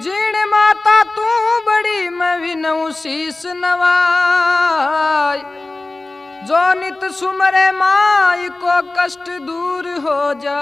जीण माता तू बड़ी, मैं विनऊ नवाय जो नित सुमरे माई को कष्ट दूर हो जा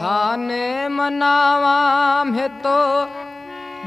थाने मनावा में तो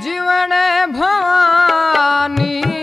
जीवन भवानी।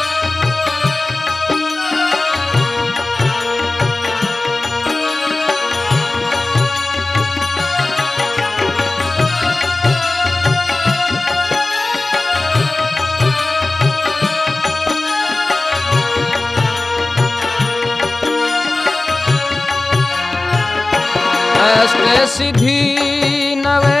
अभिनवे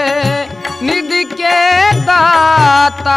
निधि के दाता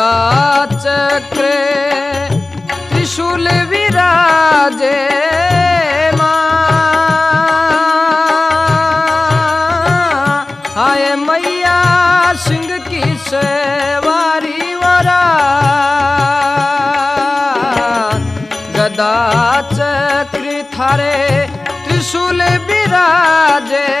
subject.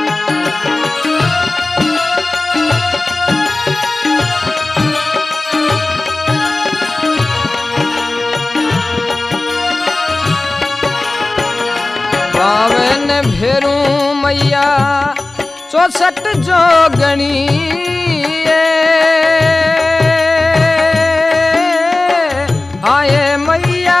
आए मैया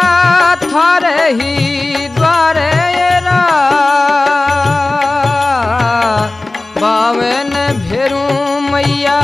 थारे ही द्वारे बावन भेरू मैया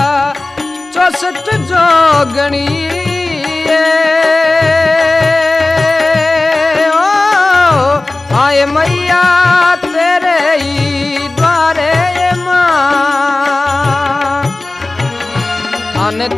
चसणी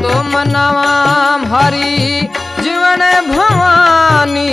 तो मनावाम हरी जीवन भवानी।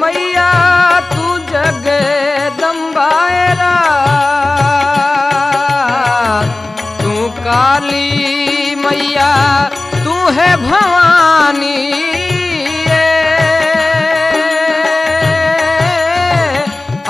मैया तू तू काली मैया तू है भवानी।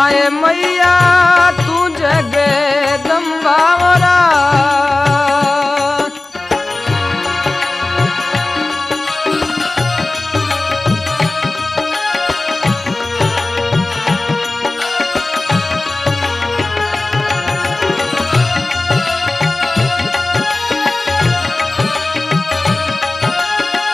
आए मैया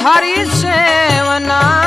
थारी सेवन आए।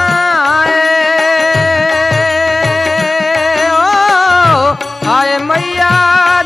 मैया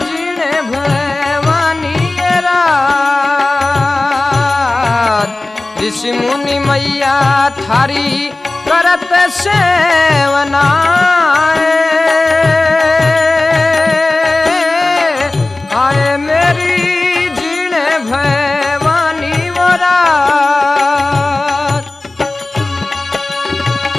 जी भवनीरा ऋषि मुनि मैया थारी करत सेवना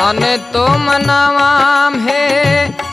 थाने तो मनावाम है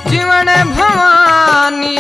जीवन भवानी।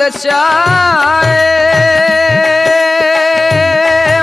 बादशाह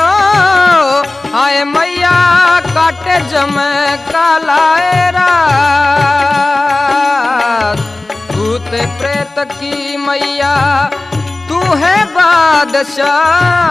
ओ, हाय मैया काटे जम कालाएरा भूत प्रेत की मैया तू है बादशाह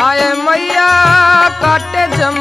हाय मैया काटे जम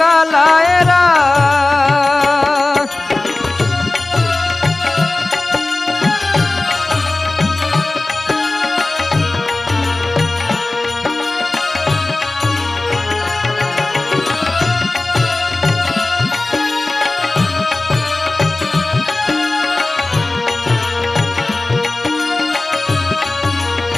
कालाएरा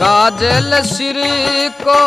काजल सिर को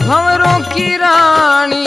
भंवरों की रानी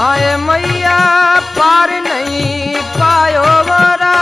आए मैया, पार नहीं पायो वरा।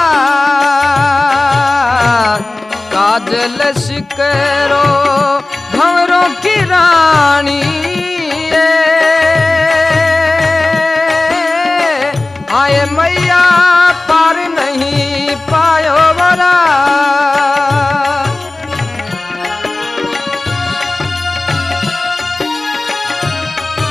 काजल सिकरो, भंवरों की रानी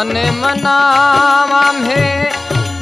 थाने मनावा में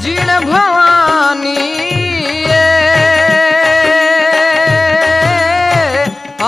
जीण भवानी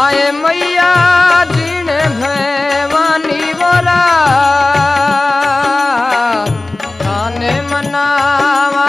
आए मैया जीण भवानी बोला। थाने मनावा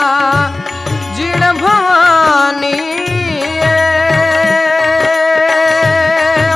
जीण भवानी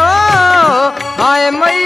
ओ, आए मैया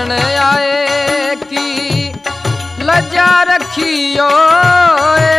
शरण आए की लज्जा रखियो ए।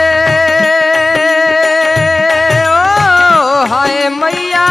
हाय मैया,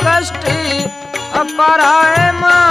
कष्ट अपराय माँ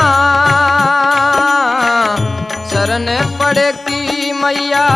शरण पड़े की मैया,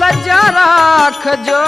लज्जा राख जो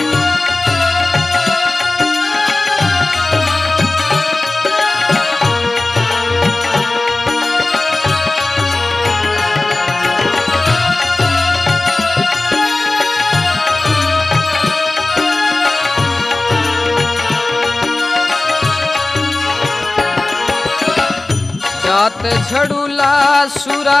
जात झड़ूला सुरा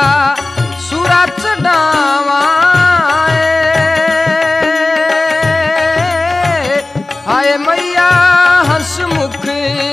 सुरा चढ़ावा हाय मैया हंसमुख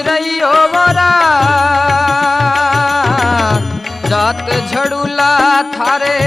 रहियो वरा। जात झड़ूला थारे,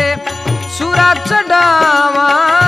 सुरा चढ़ावा।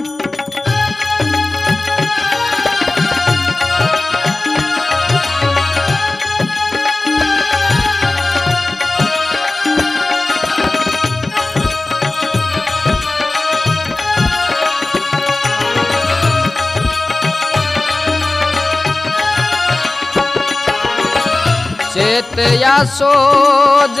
चेत या सोज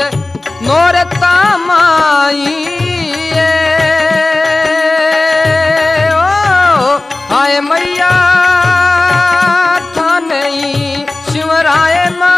नोरता माई हाय मैया था नहीं शिवराय मा।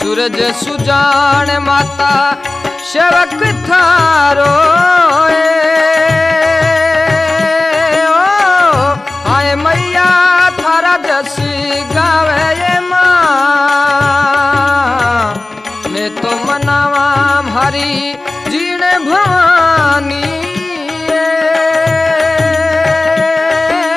सूरज सुजान माता शवक थारो हाय मैया, थारा जस गा।